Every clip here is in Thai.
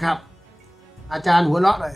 นะครับ อาจารย์หัวเราะหน่อย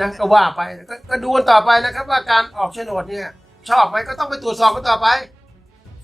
นะก็ว่าไปกก็ดูกันต่อไปนะครับ ว่าการออกโฉนดเนี่ย ชอบไหมก็ต้องไปตรวจสอบกันต่อไป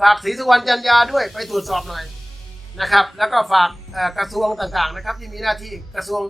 ฝากศรีสุวรรณจันยาด้วยไปตรวจสอบหน่อยนะครับ แล้วก็ฝากกระทรวงต่างๆนะครับ ที่มีหน้าที่กระทรวง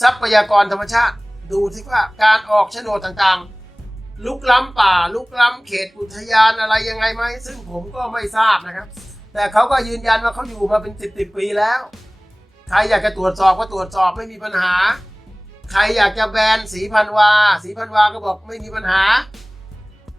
ทรัพยากรธรรมชาติ ดูสิว่าการออกโฉนดต่างๆ ลุกล้ำป่า ลุกล้ำเขตอุทยานอะไรยังไงไหมซึ่งผมก็ไม่ทราบนะครับ แต่เขาก็ยืนยันว่าเขาอยู่มาเป็นสิบสิบปีแล้ว ใครอยากจะตรวจสอบก็ตรวจสอบไม่มีปัญหา ใครอยากจะแบนสีพันวา สีพันวาก็บอกไม่มีปัญหา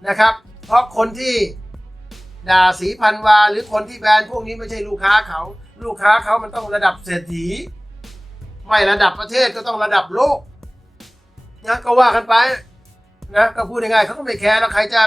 นะครับ เพราะคนที่ด่าสีพันวา หรือคนที่แบนพวกนี้ไม่ใช่ลูกค้าเขา ลูกค้าเขามันต้องระดับเศรษฐี ไม่ระดับประเทศก็ต้องระดับโลกนะก็ว่ากันไปนะก็พูดง่ายๆเขาก็ไม่แคร์แล้วใครจะ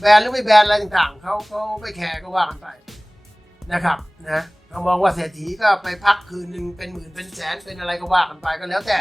แบนหรือไม่แบนอะไรต่างๆเขาเขาไม่แคร์ก็ว่ากันไปนะครับนะ เขามองว่าเศรษฐีก็ไปพักคืนหนึ่งเป็นหมื่นเป็นแสนเป็นอะไรก็ว่ากันไปก็แล้วแต่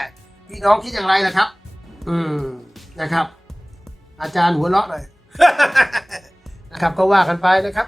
พี่น้องคิดอย่างไรล่ะครับ อืมนะครับ อาจารย์หัวเราะหน่อยนะครับ ก็ว่ากันไปนะครับ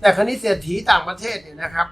แต่คราวนี้เศรษฐีต่างประเทศเนี่ยนะครับ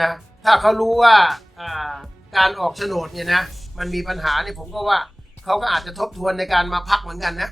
นะถ้าเขารู้ว่าอ่าการออกโฉนดเนี่ยนะมันมีปัญหาเนี่ยผมก็ว่าเขาก็อาจจะทบทวนในการมาพักเหมือนกันนะ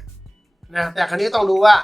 นะแต่คราวนี้ต้องดูว่า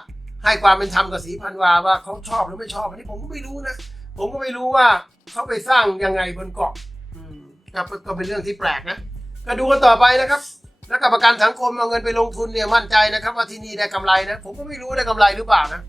ให้ความเป็นธรรมกับสีพันวาว่าเขาชอบหรือไม่ชอบอันนี้ผมก็ไม่รู้นะ ผมก็ไม่รู้ว่าเขาไปสร้างยังไงบนเกาะอืมก็เป็นก็เป็นเรื่องที่แปลกนะ ก็ดูกันต่อไปนะครับ แล้วกับประกันสังคมเอาเงินไปลงทุนเนี่ยมั่นใจนะครับ ว่าที่นี่ได้กำไรนะ ผมก็ไม่รู้ได้กำไรหรือเปล่านะ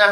นะ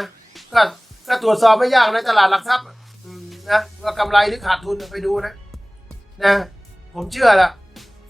ก็ก็ตรวจสอบไม่ยากนะตลาดหลักทรัพย์อืมนะว่ากำไรหรือขาดทุนไปดูนะนะผมเชื่อละ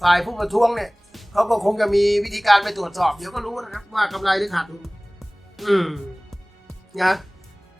ฝ่ายผู้ประท้วงเนี่ยเขาก็คงจะมีวิธีการไปตรวจสอบ เดี๋ยวก็รู้นะครับ ว่ากำไรหรือขาดทุน อืมนะ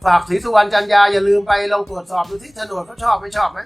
ฝากศรีสุวรรณจันยาอย่าลืมไปลองตรวจสอบดูที่โฉนดเขาชอบไม่ชอบไหม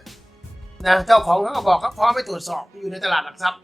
นะเจ้าของเขาก็บอกเขาพร้อมไปตรวจสอบอยู่ในตลาดหลักทรัพย์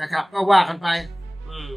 นะครับ ก็ว่ากันไป อืม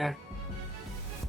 นะ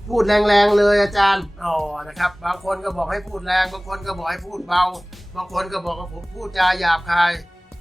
พูดแรงๆเลยอาจารย์อ๋อนะครับ บางคนก็บอกให้พูดแรง บางคนก็บอกให้พูดเบา บางคนก็บอกว่าผมพูดจาหยาบคาย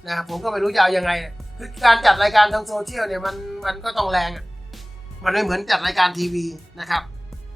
นะผมก็ไม่รู้จะเอายังไง คือการจัดรายการทางโซเชียลเนี่ยมันมันก็ต้องแรงอะมันไม่เหมือนจัดรายการทีวีนะครับ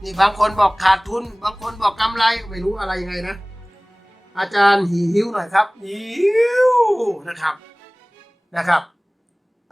นี่บางคนบอกขาดทุน บางคนบอกกำไรไม่รู้อะไรยังไงนะ อาจารย์หิวหน่อยครับหิวนะครับนะครับ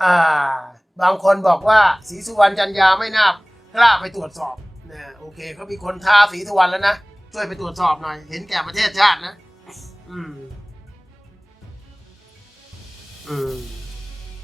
อ่าบางคนบอกว่าศรีสุวรรณจันยาไม่น่ากล้าไปตรวจสอบนะโอเคเขามีคนท้าศรีสุวรรณแล้วนะช่วยไปตรวจสอบหน่อย เห็นแก่ประเทศชาตินะ อืม อืม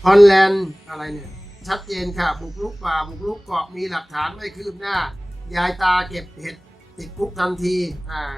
ฮอลแลนด์อะไรเนี่ย ชัดเจนค่ะ บุกรุกป่า บุกรุกเกาะมีหลักฐานไม่คืบหน้า ยายตาเก็บเห็ดติดคุกทันทีอ่า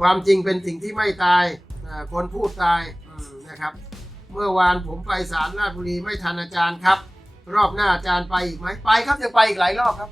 ความจริงเป็นสิ่งที่ไม่ตายอ่าคนพูดตายนะครับ เมื่อวานผมไปศาลราชบุรีไม่ทันอาจารย์ครับ รอบหน้าอาจารย์ไปอีกไหมไปครับจะไปอีกหลายรอบครับ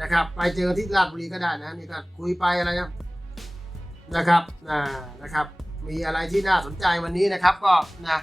นะครับ ไปเจอที่ราชบุรีก็ได้นะนี่ก็คุยไปอะไรนะนะครับอ่านะครับ มีอะไรที่น่าสนใจวันนี้นะครับ ก็นะ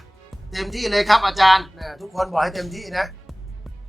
เต็มที่เลยครับอาจารย์นะทุกคนบอกให้เต็มที่นะ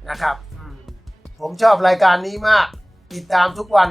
นะครับ ผมชอบรายการนี้มาก ติดตามทุกวัน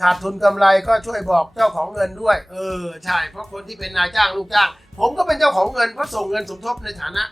ขาดทุนกำไรก็ช่วยบอกเจ้าของเงินด้วย เออใช่เพราะคนที่เป็นนายจ้างลูกจ้าง ผมก็เป็นเจ้าของเงินเพราะส่งเงินสมทบในฐานะ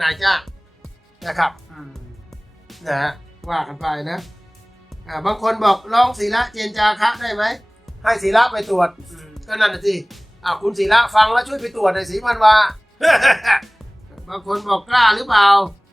นายจ้างนะครับอืมนะฮะว่ากันไปนะอ่าบางคนบอกลองศีละเจนจาคะได้ไหมให้ศีละไปตรวจอืมก็นั่นสิอ่าคุณศีละฟังแล้วช่วยไปตรวจหน่อยสีพันวาบางคนบอกกล้าหรือเปล่า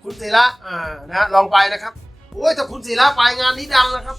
คุณศีละอ่านะลองไปนะครับโอ้ยถ้าคุณศีละไปงานนี้ดังนะครับ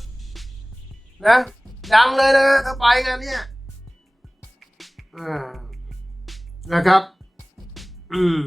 นะดังเลยนะถ้าไปงานเนี้ยนะครับ อืม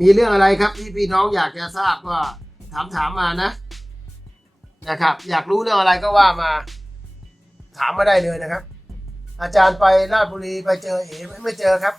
มีเรื่องอะไรครับที่พี่น้องอยากจะทราบก็ถามถามมานะ นะครับ อยากรู้เรื่องอะไรก็ว่ามา ถามมาได้เลยนะครับ อาจารย์ไปราชบุรีไปเจอเอ๋ไมไม่เจอครับ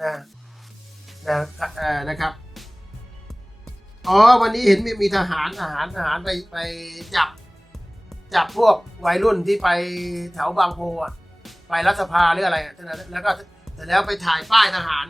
นะนะนะครับ อ๋อ วันนี้เห็นมีมีทหารทหารทหารไปไปจับ จับพวกวัยรุ่นที่ไปแถวบางโพอะ ไปรัฐสภาหรืออะไรอะแล้วก็เสร็จแล้วไปถ่ายป้ายทหาร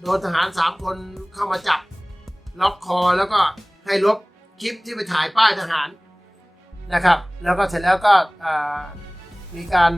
โดนทหารสามคนเข้ามาจับ ล็อกคอแล้วก็ให้ลบคลิปที่ไปถ่ายป้ายทหารนะครับ แล้วก็เสร็จแล้วก็มีการ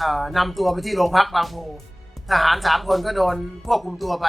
อ่านำตัวไปที่โรงพักบางโพทหารสามคนก็โดนควบคุมตัวไป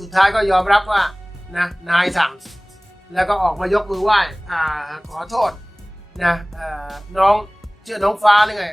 สุดท้ายก็ยอมรับว่านะนายสั่ง แล้วก็ออกมายกมือไหว้อ่าขอโทษนะน้องชื่อน้องฟ้าหรือไง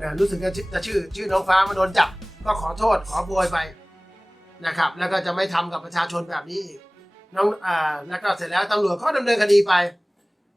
นะรู้สึกจะชื่อจะชื่อชื่อน้องฟ้ามาโดนจับก็ขอโทษขอโบยไปนะครับ แล้วก็จะไม่ทำกับประชาชนแบบนี้อีกน้องอ่าแล้วก็เสร็จแล้วตำรวจเขาดำเนินคดีไป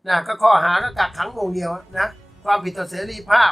นะก็ข้อหาก็กักขังหน่วงเหนียวนะความผิดต่อเสรีภาพ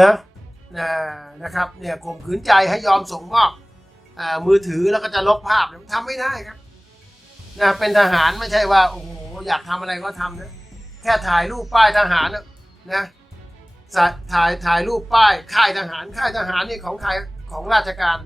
นะนะนะครับเนี่ยข่มขืนใจให้ยอมส่งมอบมือถือแล้วก็จะลบภาพเนี่ยมันทำไม่ได้ครับ นะเป็นทหารไม่ใช่ว่าโอ้โหอยากทำอะไรก็ทำนะแค่ถ่ายรูปป้ายทหารนะนะถ่ายถ่ายรูปป้ายค่ายทหารค่ายทหารนี่ของใครของราชการ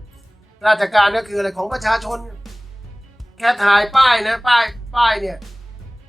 ราชการก็คืออะไรของประชาชน แค่ถ่ายป้ายนะป้ายป้ายเนี่ย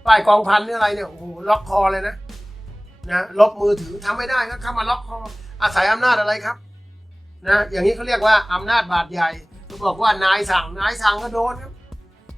ป้ายกองพันหรือะไรเนี่ยโอ้โหล็อกคอเลยนะนะลบมือถือทำไม่ได้ก็เข้ามาล็อกคออาศัยอำนาจอะไรครับนะอย่างนี้เขาเรียกว่าอำนาจบาดใหญ่เขาบอกว่านายสั่งนายสั่งก็โดน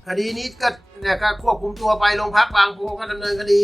คดีนี้ก็เนี่ยก็ควบคุมตัวไปโรงพักบางปูก็ดำเนินคดี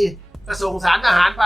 ก็ส่งสารทหารไป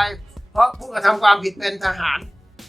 เพราะผู้กระทำความผิดเป็นทหาร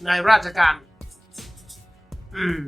ในราชการ อืม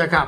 นะครับ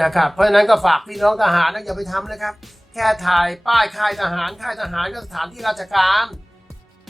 นะครับ เพราะฉะนั้นก็ฝากพี่น้องทหารนะอย่าไปทำนะครับ แค่ถ่ายป้ายค่ายทหารค่ายทหารก็สถานที่ราชการ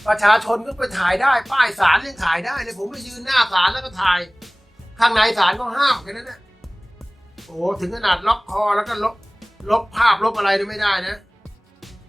ประชาชนก็ไปถ่ายได้ ป้ายศาลยังถ่ายได้เลยผมไปยืนหน้าศาลแล้วก็ถ่าย ข้างในศาลก็ห้ามแค่นั้นนะ โอ้ถึงขนาดล็อกคอแล้วก็ลบลบภาพลบอะไรไม่ได้นะ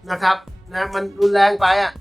นะครับนะมันรุนแรงไปอะ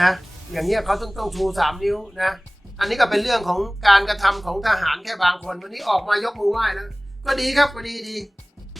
นะอย่างเงี้ยเขาต้องต้องชูสามนิ้วนะอันนี้ก็เป็นเรื่องของการกระทำของทหารแค่บางคน วันนี้ออกมายกมือไหว้นะก็ดีครับก็ดีดี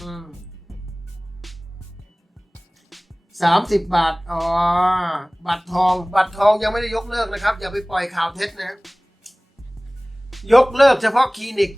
อืมสามสิบบาทอ๋อบัตรทอง บัตรทองยังไม่ได้ยกเลิกนะครับ อย่าไปปล่อยข่าวเท็จนะ ยกเลิกเฉพาะคลินิก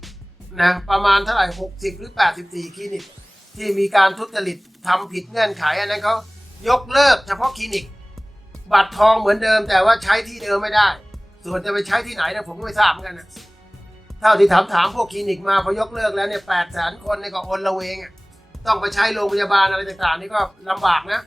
นะประมาณเท่าไหร่หกสิบหรือแปดสิบสี่คลินิก ที่มีการทุจริตทำผิดเงื่อนไขอันนั้นเขายกเลิกเฉพาะคลินิก บัตรทองเหมือนเดิมแต่ว่าใช้ที่เดิมไม่ได้ ส่วนจะไปใช้ที่ไหนเนี่ยผมก็ไม่ทราบเหมือนกันนะเท่าที่ถามถามพวกคลินิกมาพอยกเลิกแล้วเนี่ยแปดแสนคนเนี่ยก็อนละเวงอะต้องไปใช้โรงพยาบาลอะไรต่างๆนี่ก็ลำบากนะ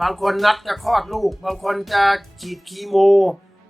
บางคนนัดจะคลอดลูก บางคนจะฉีดคีโม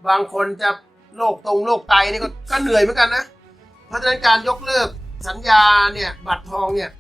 บางคนจะโรคตรงโรคไตนี่ก็ก็เหนื่อยเหมือนกันนะ เพราะฉะนั้นการยกเลิกสัญญาเนี่ยบัตรทองเนี่ย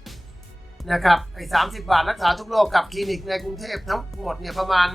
นะครับไอ้สามสิบาทรักษาทุกโรคกับคลินิกในกรุงเทพทั้งหมดเนี่ยประมาณ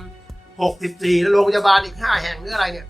64แล้วโรงพยาบาลอีก 5 แห่งหรืออะไรเนี่ย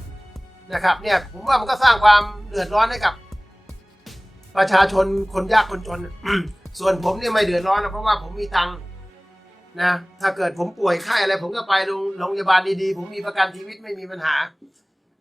นะครับเนี่ยผมว่ามันก็สร้างความเดือดร้อนให้กับ ประชาชนคนยากคนจน ส่วนผมเนี่ยไม่เดือดร้อนนะเพราะว่าผมมีตังค์นะถ้าเกิดผมป่วยไข้อะไรผมก็ไปโรงพยาบาลดีๆผมมีประกันชีวิตไม่มีปัญหา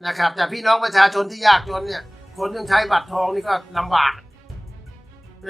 นะครับแต่พี่น้องประชาชนที่ยากจนเนี่ย คนยังใช้บัตรทองนี่ก็ลำบาก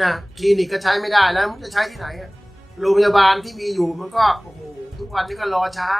นะคลินิกก็ใช้ไม่ได้แล้วมันจะใช้ที่ไหนอะโรงพยาบาลที่มีอยู่มันก็โอ้โหทุกวันนี้ก็รอช้า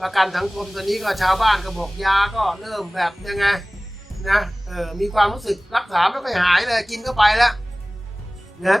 ประกันสังคมตัวนี้ก็ชาวบ้านก็บอกยาก็เริ่มแบบยังไงนะเออมีความรู้สึกรักษาไม่ค่อยหายเลยกินก็ไปแล้วนะ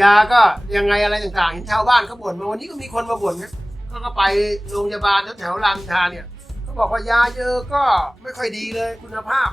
ยาก็ยังไงอะไรต่างๆเห็นชาวบ้านเขาบ่นมาวันนี้ก็มีคนมาบ่นนะเขาก็ไปโรงพยาบาลแถวๆรามอินทาเนี่ยเขาบอกว่ายาเยอะก็ไม่ค่อยดีเลยคุณภาพ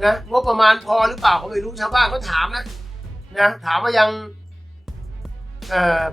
นะงบประมาณพอหรือเปล่าก็ไม่รู้ชาวบ้านเขาถามนะนะถามว่ายัง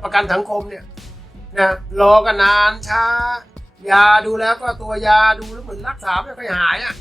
ประกันสังคมเนี่ยนะรอกันนานช้ายาดูแล้วก็ตัวยาดูแล้วเหมือนรักษาไม่ค่อยหายอะ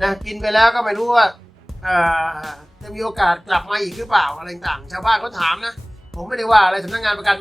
นะกินไปแล้วก็ไม่รู้ว่าจะมีโอกาสกลับมาอีกหรือเปล่าอะไรต่างชาวบ้านเขาถามนะ ผมไม่ได้ว่าอะไรสำนักงานประกัน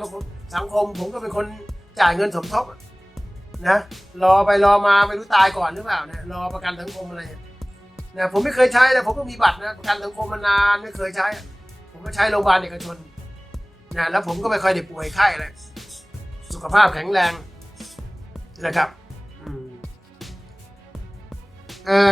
สังคม ผมก็เป็นคนจ่ายเงินสมทบ นะรอไปรอมาไม่รู้ตายก่อนหรือเปล่านะรอประกันสังคมอะไรเนี่ยนะผมไม่เคยใช้เลยผมก็มีบัตรนะประกันสังคมมานานไม่เคยใช้ ผมก็ใช้โรงพยาบาลเอกชนนะแล้วผมก็ไม่ค่อยได้ป่วยไข้อะไรสุขภาพแข็งแรงนะครับอืมอ่า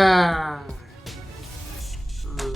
อืม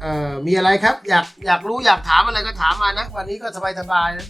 เอ่อมีอะไรครับ อยากอยากรู้อยากถามอะไรก็ถามมานะ วันนี้ก็สบายสบายนะ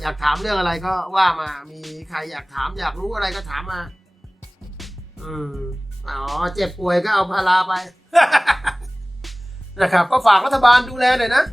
อยากถามเรื่องอะไรก็ว่ามา มีใครอยากถามอยากรู้อะไรก็ถามมา อืมอ๋อ เจ็บป่วยก็เอาพาราไป นะครับ ก็ฝากรัฐบาลดูแลหน่อยนะ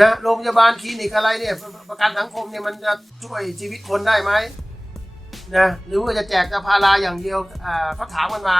นะ โรงพยาบาลคลินิกอะไรเนี่ย ประประกันสังคมเนี่ยมันจะช่วยชีวิตคนได้ไหมนะ หรือว่าจะแจกแต่พาราอย่างเดียว อ่าเขาถามกันมา